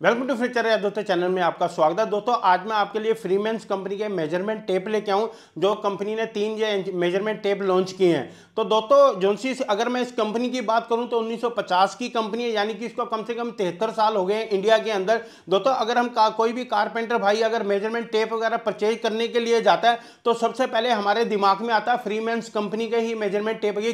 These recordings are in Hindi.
Welcome टू फ्यूचर है दोस्तों चैनल में आपका स्वागत है। दोस्तों, आज मैं आपके लिए फ्रीमेंस कंपनी के मेज़रमेंट टेप लेके आऊँ, जो कंपनी ने तीन जो मेज़रमेंट टेप लॉन्च किए हैं। तो दोस्तों जोनसी अगर मैं इस कंपनी की बात करूँ तो 1950 की कंपनी है, यानी कि इसको कम से कम तिहत्तर साल हो गए हैं इंडिया के अंदर। दोस्तों, अगर हम कोई भी कारपेंटर भाई अगर मेज़रमेंट टेप वगैरह परचेज करने के लिए जाता है तो सबसे पहले हमारे दिमाग में आता है फ्रीमेंस कंपनी के ही मेज़रमेंट टेप ये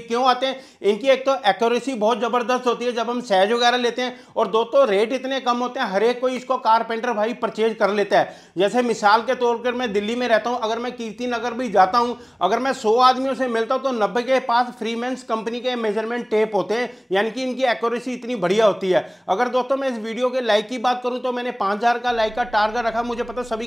क्यों आते हैं? इनकी एक तो एक्यूरेसी बहुत ज़बरदस्त होती है, जब हम सैज वगैरह लेते हैं। और दोस्तों रेट इतने कम होते हैं, हर एक कोई इसको कारपेंटर भाई परचेज कर लेता है। जैसे मिसाल के तौर पर मैं दिल्ली में रहता हूँ, अगर मैं कीर्ति नगर भी जाता हूँ, अगर मैं सौ आदमियों से मिलता हूँ तो नब्बे के पास फ्रीमेंस कंपनी के मेज़रमेंट टेप होते हैं, यानी कि इनकी एक्यूरेसी इतनी बढ़िया होती है। अगर दोस्तों मैं इस वीडियो के लाइक की बात करूँ तो मैंने पाँच का लाइक का टारगेट रखा। मुझे पता सभी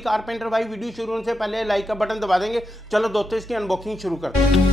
कारपेंटर भाई वीडियो शुरू होने से पहले लाइक का बटन दबा देंगे। चलो दोस्तों, इसकी अनबॉक्सिंग शुरू करते हैं।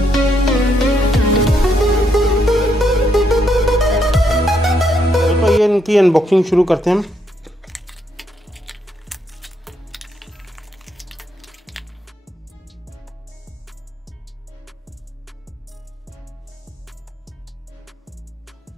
तो ये इनकी अनबॉक्सिंग शुरू करते हैं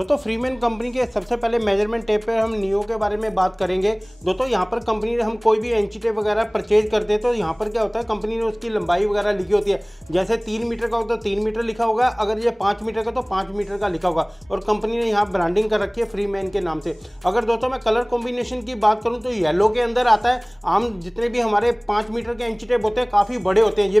दोस्तों फ्रीमैन कंपनी के सबसे पहले मेज़रमेंट टेप पर हम नियो के बारे में बात करेंगे। दोस्तों, यहाँ पर कंपनी ने हम कोई भी एंची टेप वगैरह परचेज करते हैं तो यहाँ पर क्या होता है कंपनी ने उसकी लंबाई वगैरह लिखी होती है। जैसे तीन मीटर का है तो तीन मीटर लिखा होगा, अगर ये पाँच मीटर का तो पाँच मीटर का लिखा होगा। और कंपनी ने यहाँ ब्रांडिंग कर रखी है फ्री के नाम से। अगर दोस्तों, मैं कलर कॉम्बिनेशन की बात करूँ तो येलो के अंदर आता है। आम जितने भी हमारे पाँच मीटर के एंची टेप होते हैं, काफ़ी बड़े होते हैं। ये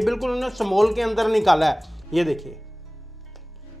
बिल्कुल उन्होंने स्मॉल के अंदर निकाला है। ये देखिए।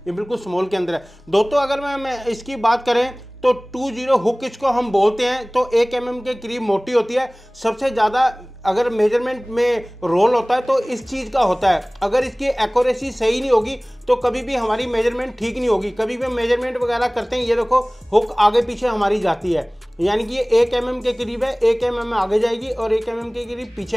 ये बिल्कुल स्मॉल के अंदर है। दोस्तों अगर मैं, मैं इसकी बात करें तो टू ज़ीरो हुक इसको हम बोलते हैं तो एक एम mm के करीब मोटी होती है। सबसे ज़्यादा अगर मेज़रमेंट में रोल होता है तो इस चीज़ का होता है। अगर इसकी एक्यूरेसी सही नहीं होगी तो कभी भी हमारी मेज़रमेंट ठीक नहीं होगी। कभी भी मेज़रमेंट वगैरह करते हैं, ये देखो हुक आगे पीछे हमारी जाती है। यानी कि ये एक एम mm के करीब है, एक एम mm आगे जाएगी और एक एम mm के करीब पीछे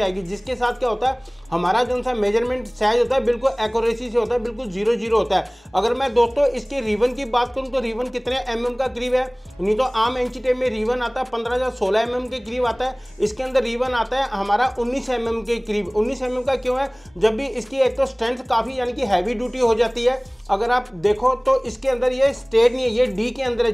आएगी। जिसके साथ क्या होता है, हमारा जो सा मेज़रमेंट साइज़ होता है, बिल्कुल एक्यूरेसी से होता है, बिल्कुल ज़ीरो ज़ीरो होता है। अगर मैं दोस्तों, इसके रिवन की बात करूँ तो रिवन कितने एम का करीब है? नहीं तो आम एंची टेप में रिवन आता है, पंद्रह या सोलह एम के करीब आता है। इसके अंदर रिवन आता है, हमारा उन्नीस एम के करीब। उन्नीस एम का क्यों है? जब भी इसकी एक तो स्ट्रेंथ काफ़ी, यानी कि हैवी ड्यूटी हो जाती है। अगर आप देखो तो इसके अंदर ये स्टेट नहीं है, ये डी के अंदर है।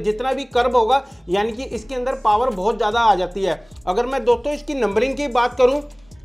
जितना भी कर्व होगा, यानी कि इसके अंदर पावर बहुत ज़्यादा आ जाती है। अगर मैं दोस्तों इसकी नंबरिंग की बात करूँ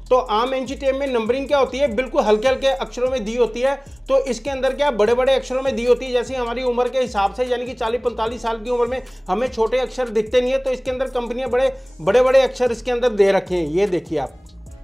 तो आम एनजीटीएम में नंबरिंग क्या होती है? बिल्कुल हल्के हल्के अक्षरों में दी होती है। तो इसके अंदर क्या बड़े बड़े अक्षरों में दी होती है, जैसे हमारी उम्र के हिसाब से, यानी कि चालीस पैंतालीस साल की उम्र में हमें छोटे अक्षर दिखते नहीं है तो इसके अंदर कंपनियाँ बड़े बड़े बड़े अक्षर इसके अंदर दे रखे हैं। ये देखिए आप।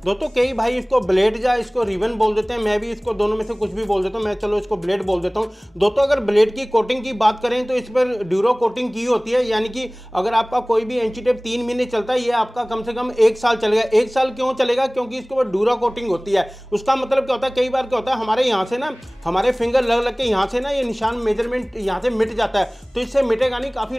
दोस्तों कई भाई इसको ब्लेड या इसको रिवन बोल देते हैं। मैं भी इसको दोनों में से कुछ भी बोल देता हूँ। मैं चलो इसको ब्लेड बोल देता हूँ। दोस्तों अगर ब्लेड की कोटिंग की बात करें तो इस पर ड्यूरो कोटिंग की होती है। यानी कि अगर आपका कोई भी एंची टेप तीन महीने चलता है, ये आपका कम से कम एक साल चलेगा। एक साल क्यों चलेगा? क्योंकि इसके ऊपर ड्यूरो कोटिंग होती है। उसका मतलब क्या होता है? कई बार क्या होता है? हमारे यहाँ से ना, हमारे फिंगर लग लग के यहाँ से ना ये निशान मेज़रमेंट यहाँ से मिट जाता है। तो इससे मिटेगा नहीं, काफ़ी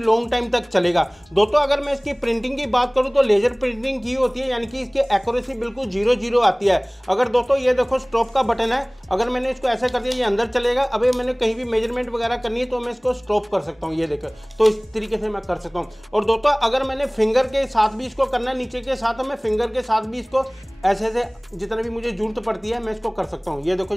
लॉन्ग टाइम तक चलेगा। दोस्तों अगर मैं इसकी प्रिंटिंग की बात करूँ तो लेजर प्रिंटिंग की होती है। यानी कि इसकी एक्यूरेसी बिल्कुल ज़ीरो ज़ीरो आती है। अगर दोस्तों ये देखो स्टॉप का बटन है, अगर मैंने इसको ऐसे कर दिया, ये अंदर चलेगा। अब मैंने कहीं भी मेज़रमेंट वगैरह करनी है तो मैं इसको स्टॉप कर सकता हूँ, ये देखो। तो इस तरीके से मैं कर सकता हूँ। और दोस्तों, अगर मैंने फिंगर के साथ भी इसको करना है, नीचे के साथ मैं फिंगर के साथ भी इसको ऐसे ऐसे जितना भी मुझे ज़रूरत पड़ती है, मैं इसको कर सकता हूँ। ये देखो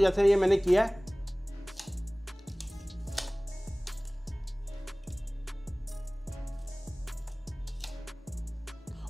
जैसे ये मैंने किया है।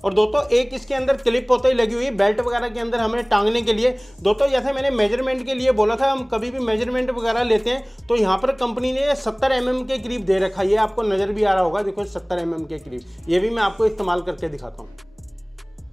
और दोस्तों, एक इसके अंदर क्लिप होते ही लगी हुई बेल्ट वगैरह के अंदर हमें टांगने के लिए। दोस्तों, जैसे मैंने मेज़रमेंट के लिए बोला था, हम कभी भी मेज़रमेंट वगैरह लेते हैं तो यहाँ पर कंपनी ने सत्तर एम mm के करीब दे रखा है। आपको नज़र भी आ रहा होगा, देखो सत्तर एम mm के करीब ये भी मैं आपको इस्तेमाल करके दिखाता हूँ।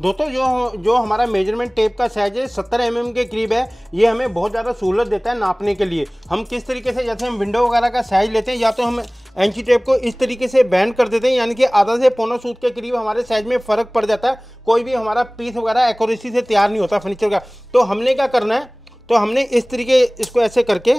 दोस्तों, जो जो हमारा मेज़रमेंट टेप का साइज़ है, सत्तर एम mm के करीब है। ये हमें बहुत ज़्यादा सहूलत देता है नापने के लिए। हम किस तरीके से, जैसे हम विंडो वगैरह का साइज़ लेते हैं, या तो हम एंची टेप को इस तरीके से बैंड कर देते हैं, यानी कि आधा से पौना सूत के करीब हमारे साइज़ में फ़र्क पड़ जाता है। कोई भी हमारा पीस वगैरह एकोरेसी से तैयार नहीं होता फर्नीचर का। तो हमने क्या करना है? तो हमने इस तरीके इसको ऐसे करके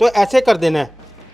तो ऐसे कर देना है।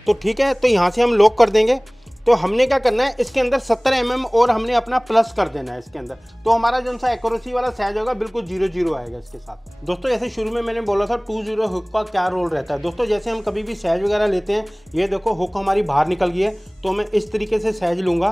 तो ठीक है तो यहाँ से हम लॉक कर देंगे। तो हमने क्या करना है, इसके अंदर 70 एम mm और हमने अपना प्लस कर देना है इसके अंदर। तो हमारा जो सा एक्यूरेसी वाला साइज़ होगा, बिल्कुल ज़ीरो ज़ीरो आएगा इसके साथ। दोस्तों जैसे शुरू में मैंने बोला था टू ज़ीरो हुक का क्या रोल रहता है। दोस्तों, जैसे हम कभी भी साइज़ वगैरह लेते हैं, ये देखो हुक हमारी बाहर निकल गई है तो मैं इस तरीके से साइज़ लूँगा।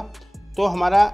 तो हमारा,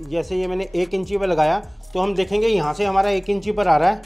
जैसे ये मैंने एक इंची पर लगाया तो हम देखेंगे यहाँ से हमारा एक इंची पर आ रहा है।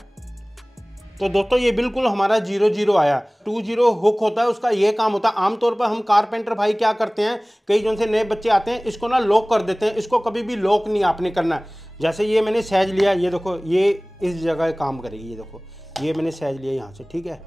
तो दोस्तों, ये बिल्कुल हमारा ज़ीरो ज़ीरो आया। टू ज़ीरो हुक होता है, उसका ये काम होता है। आमतौर पर हम कारपेंटर भाई क्या करते हैं, कई जो से नए बच्चे आते हैं, इसको ना लॉक कर देते हैं। इसको कभी भी लॉक नहीं आपने करना जैसे ये मैंने सहज लिया, ये देखो, ये इस जगह काम करेगी, ये देखो, ये मैंने सहज लिया यहाँ से, ठीक है?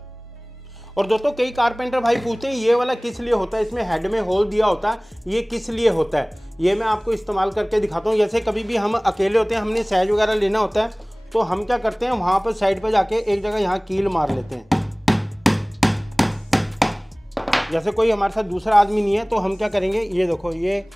और दोस्तों, कई कारपेंटर भाई पूछते हैं, ये वाला किस लिए होता है? इसमें हेड में होल दिया होता है, ये किस लिए होता है? ये मैं आपको इस्तेमाल करके दिखाता हूँ। जैसे कभी भी हम अकेले होते हैं, हमने सहज वगैरह लेना होता है तो हम क्या करते हैं, वहाँ पर साइड पर जाके एक जगह यहाँ कील मार लेते हैं। जैसे कोई हमारे साथ दूसरा आदमी नहीं है तो हम क्या करेंगे, ये देखो, ये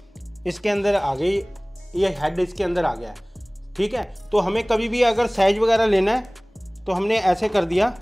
इसके अंदर आ गई, ये हेड इसके अंदर आ गया ठीक है? तो हमें कभी भी अगर साइज़ वगैरह लेना है तो हमने ऐसे कर दिया।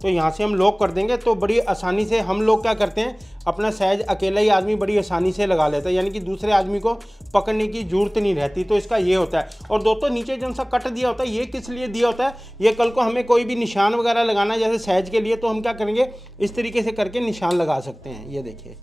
तो यहाँ से हम लॉक कर देंगे। तो बड़ी आसानी से हम लोग क्या करते हैं, अपना साइज़ अकेला ही आदमी बड़ी आसानी से लगा लेता है। यानी कि दूसरे आदमी को पकड़ने की ज़रूरत नहीं रहती। तो इसका ये होता है। और दोस्तों, नीचे जो सा कट दिया होता है, ये किस लिए दिया होता है? ये कल को हमें कोई भी निशान वगैरह लगाना है, जैसे साइज़ के लिए तो हम क्या करेंगे, इस तरीके से करके निशान लगा सकते हैं। ये देखिए।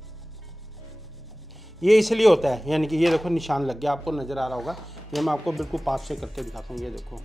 ये इसलिए होता है, यानी कि ये देखो निशान लग गया, आपको नज़र आ रहा होगा। ये मैं आपको बिल्कुल पास से करके दिखाता हूँ। ये देखो।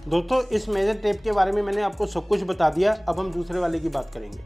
दोस्तों, इस मेजर टेप के बारे में मैंने आपको सब कुछ बता दिया, अब हम दूसरे वाले की बात करेंगे।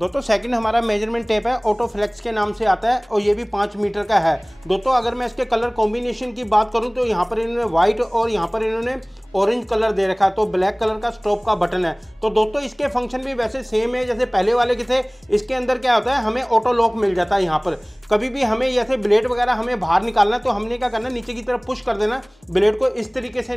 दोस्तों सेकंड हमारा मेज़रमेंट टेप है ऑटो फ्लेक्स के नाम से आता है, और ये भी पाँच मीटर का है। दोस्तों, अगर मैं इसके कलर कॉम्बिनेशन की बात करूँ तो यहाँ पर इन्होंने व्हाइट और यहाँ पर इन्होंने ऑरेंज कलर दे रखा है तो ब्लैक कलर का स्टॉप का बटन है। तो दोस्तों, इसके फ़ंक्शन भी वैसे सेम है, जैसे पहले वाले के थे, इसके अंदर क्या होता है, हमें ऑटो लॉक मिल जाता है यहाँ पर। कभी भी हमें जैसे ब्लेड वगैरह हमें बाहर निकालना है तो हमने क्या करना नीचे की तरफ़ पुश कर देना ब्लेड को इस तरीके से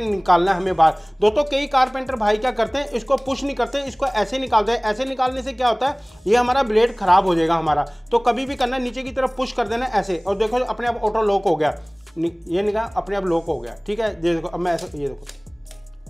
निकालना हमें बाहर। दोस्तों, कई कारपेंटर भाई क्या करते हैं, इसको पुश नहीं करते, इसको ऐसे निकालते हैं। ऐसे निकालने से क्या होता है, ये हमारा ब्लेड खराब हो जाएगा हमारा। तो कभी भी करना नीचे की तरफ़ पुश कर देना ऐसे। और देखो, अपने आप ऑटो लॉक हो गया। ये निकाल, अपने आप लॉक हो गया। ठीक है, ये देखो, अब मैं ऐसा, ये देखो।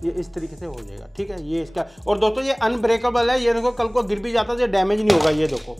ये इस तरीके से हो जाएगा, ठीक है? ये इसका, और दोस्तों ये अनब्रेकेबल है, ये देखो, कल को गिर भी जाता है डैमेज नहीं होगा, ये देखो।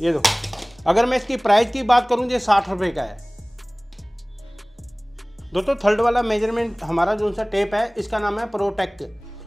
ये देखो, अगर मैं इसकी प्राइस की बात करूँ, ये साठ रुपये का है। दोस्तों थर्ड वाला मेज़रमेंट हमारा जो सा टेप है, इसका नाम है प्रोटेक्ट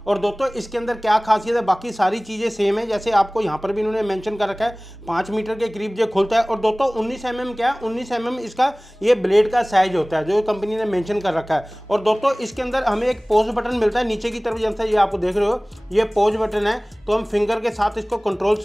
और दोस्तों, इसके अंदर क्या खासियत है? बाकी सारी चीज़ें सेम है, जैसे आपको यहाँ पर भी इन्होंने मेंशन कर रखा है, पाँच मीटर के करीब जो खुलता है। और दोस्तों, उन्नीस एम mm क्या है? उन्नीस एम mm इसका ये ब्लेड का साइज़ होता है, जो कंपनी ने मेंशन कर रखा है। और दोस्तों, इसके अंदर हमें एक पोज बटन मिलता है, नीचे की तरफ़ जैसा ये आप देख रहे हो, ये पोज बटन है तो हम फिंगर के साथ इसको कंट्रोल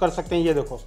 कर सकते हैं। ये देखो।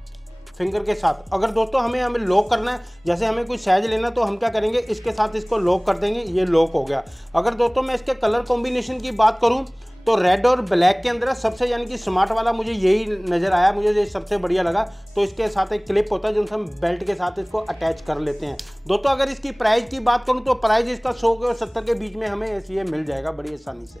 फिंगर के साथ। अगर दोस्तों हमें हमें लॉक करना है, जैसे हमें कोई साइज़ लेना तो हम क्या करेंगे, इसके साथ इसको लॉक कर देंगे, ये लॉक हो गया। अगर दोस्तों मैं इसके कलर कॉम्बिनेशन की बात करूँ तो रेड और ब्लैक के अंदर सबसे यानी कि स्मार्ट वाला मुझे यही नज़र आया, मुझे ये सबसे बढ़िया लगा। तो इसके साथ एक क्लिप होता है, जो हम बेल्ट के साथ इसको अटैच कर लेते हैं। दोस्तों अगर इसकी प्राइस की बात करूँ तो प्राइस इसका सौ के और सत्तर के बीच में हमें ये मिल जाएगा बड़ी आसानी से।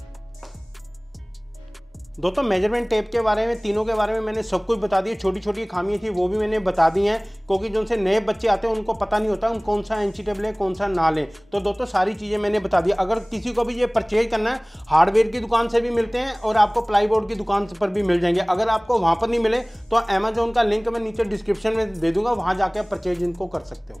दोस्तों मेज़रमेंट टेप के बारे में, तीनों के बारे में मैंने सब कुछ बता दिया। छोटी छोटी खामियाँ थी, वो भी मैंने बता दी हैं। क्योंकि जो उनसे नए बच्चे आते हैं, उनको पता नहीं होता उन कौन सा एंची टेप लें कौन सा ना लें। तो दोस्तों, सारी चीज़ें मैंने बता दी। अगर किसी को भी ये परचेज करना है हार्डवेयर की दुकान से भी मिलते हैं और आपको प्लाईबोर्ड की दुकान पर भी मिल जाएँगे। अगर आपको वहाँ पर नहीं मिले तो अमेजोन का लिंक मैं नीचे डिस्क्रिप्शन में दे दूँगा, वहाँ जाकर परचेज इनको कर सकते हो।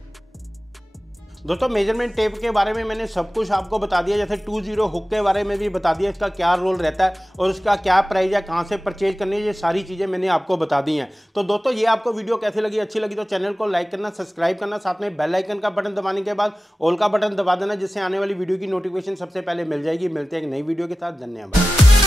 दोस्तों मेज़रमेंट टेप के बारे में मैंने सब कुछ आपको बता दिया, जैसे टू ज़ीरो हुक के बारे में भी बता दिया, इसका क्या रोल रहता है और उसका क्या प्राइस है, कहाँ से परचेज करनी है, ये सारी चीज़ें मैंने आपको बता दी हैं। तो दोस्तों, ये आपको वीडियो कैसी लगी? अच्छी लगी तो चैनल को लाइक करना सब्सक्राइब करना, साथ में बेल आइकन का बटन दबाने के बाद ऑल का बटन दबा देना, जिससे आने वाली वीडियो की नोटिफिकेशन सबसे पहले मिल जाएगी। मिलते हैं एक नई वीडियो के साथ। धन्यवाद।